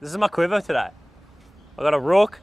This is my quiver today. I got a rook,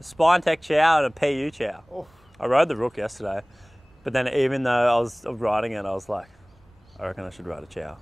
a Spine-Tek chow, and a PU chow. I rode the rook yesterday, but then even though I was riding it, I was like, I reckon I should ride a chow.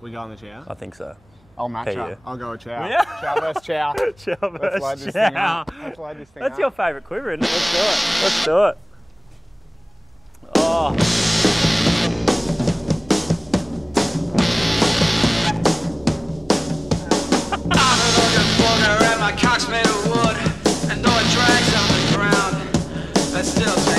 We go on the chow. I think so. I'll match up. I'll go with chow. Yeah. Chow versus chow. Chow Let's load versus this thing chow. up. Let's load this thing That's up. your favourite quiver, isn't it? Let's do it. Let's do it. Oh.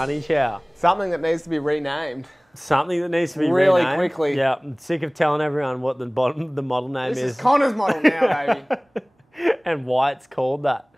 Bunny chow. Something that needs to be renamed. Something that needs to be Really renamed. quickly. Yeah, I'm sick of telling everyone what the bottom, the model name This is, This is Connor's model now, baby. and why it's called that.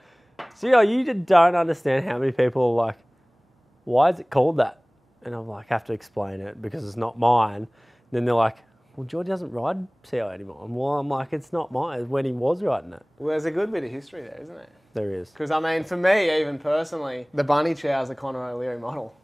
So yeah, you just don't understand how many people are like, why is it called that? And I'm like, have to explain it because it's not mine. Then they're like, well, George doesn't ride CO anymore. And well, I'm like, it's not mine. It's when he was riding it. Well, there's a good bit of history there, isn't there? There is. Because I mean, for me, even personally, the bunny chow is a Connor O'Leary model.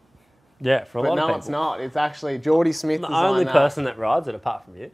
Yeah, for a But lot no, of people. It's not. It's actually Jordy Smith The only that. person that rides it, apart from you,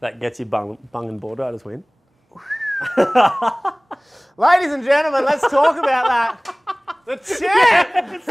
that gets you bung, bung and board riders win. Ladies and gentlemen, let's talk about that. The champ!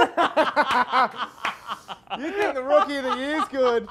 you think the rookie of the year's good?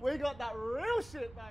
We got that real shit, baby.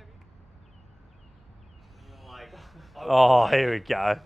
Oh, here we go.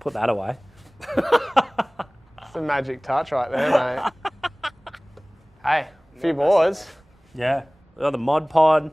Put that away. It's a magic touch right there, mate. hey, a few boards. Yeah. We got the Mod Pod,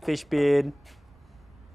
Fish Beard,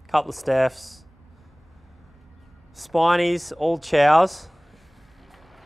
couple of Steffs, Spinies, all chows.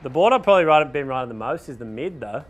The board I've probably ride, been riding the most is the mid, though.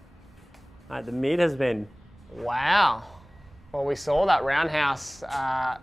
Mate, the mid has been. Wow. Well, we saw that roundhouse uh,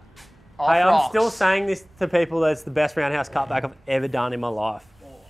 off Hey, I'm still saying this to people that it's the best roundhouse cutback I've ever done in my life.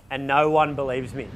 And no one believes me.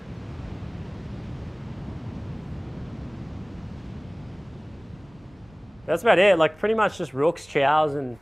That's about it. Like, pretty much just rooks, chows, and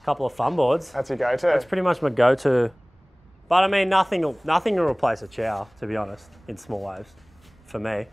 a couple of fun boards. That's your go-to. That's pretty much my go-to. But I mean, nothing, will- nothing will replace a chow, to be honest, in small waves, for me.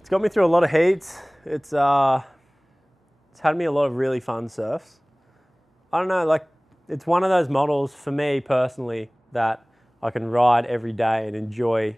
It's got me through a lot of heats. It's uh, it's had me a lot of really fun surfs. I don't know, like, it's one of those models for me personally that I can ride every day and enjoy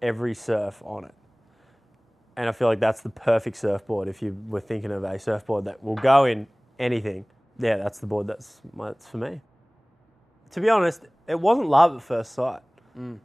every surf on it. And I feel like that's the perfect surfboard if you were thinking of a surfboard that will go in anything. Yeah, that's the board that's, that's for me to be honest, it wasn't love at first sight. Mm.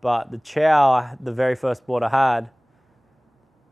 But the chow, the very first board I had,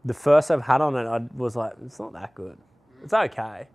the first I've had on it, I was like, it's not that good. It's okay.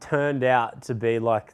Turned out to be like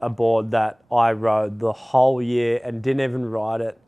a board that I rode the whole year and didn't even ride it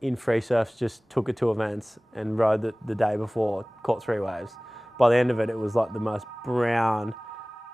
in free surfs, just took it to events and rode it the day before, caught three waves. By the end of it, it was like the most brown,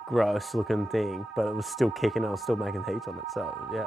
gross looking thing, but it was still kicking. I was still making heat on it. So yeah.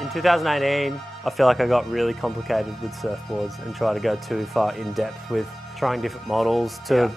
In 2018, I feel like I got really complicated with surfboards and tried to go too far in depth with trying different models to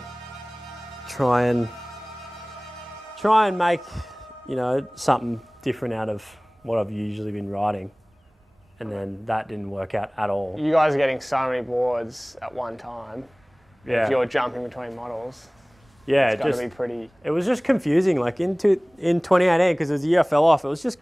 try and try and make, you know, something different out of what I've usually been riding. And then that didn't work out at all. You guys are getting so many boards at one time. Yeah. If you're jumping between models, yeah, it's got just, to be pretty. it was just confusing. Like into in 2018, because it was the year I fell off. It was just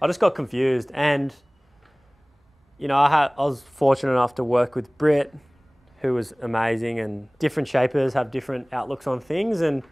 I just got confused, and you know, I had I was fortunate enough to work with Britt, who was amazing, and different shapers have different outlooks on things, and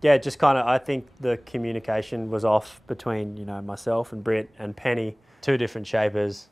yeah, just kind of I think the communication was off between you know myself and Britt and Penny, two different shapers,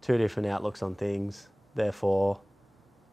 two different outlooks on things. Therefore,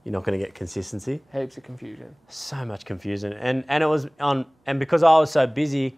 you're not going to get consistency Heaps of confusion. so much confusion and and it was on and because i was so busy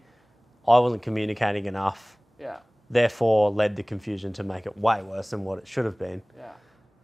i wasn't communicating enough Yeah. Therefore led the confusion to make it way worse than what it should have been Yeah.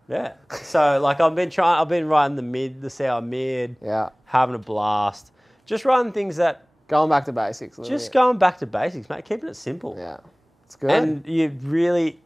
yeah so like i've been trying i've been riding the mid the sour mid Yeah. having a blast just running things that Going back to basics. just bit. going back to basics mate keeping it simple Yeah. It's good. and you really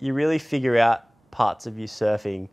you really figure out parts of your surfing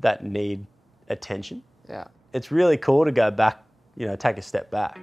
that need attention yeah. it's really cool to go back, you know, take a step back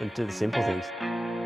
and do the simple things.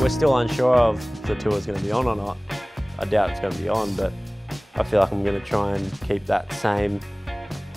We're still unsure of if the tour's going to be on or not. I doubt it's going to be on, but I feel like I'm going to try and keep that same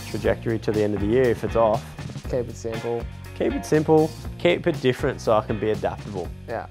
trajectory to the end of the year if it's off. Keep it simple. Keep it simple, keep it different so I can be adaptable. Yeah.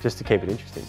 just to keep it interesting.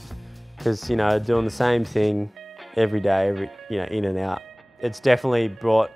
Because you know, doing the same thing every day, every you know, in and out, it's definitely brought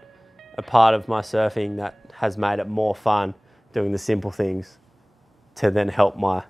a part of my surfing that has made it more fun doing the simple things to then help my,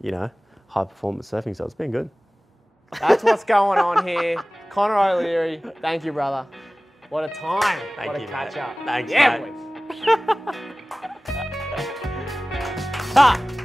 you know, high performance surfing. So it's been good. That's what's going on here. Connor O'Leary, thank you, brother. What a time. Thank what a catch mate. up. Thanks, yeah, mate. boys. Ha!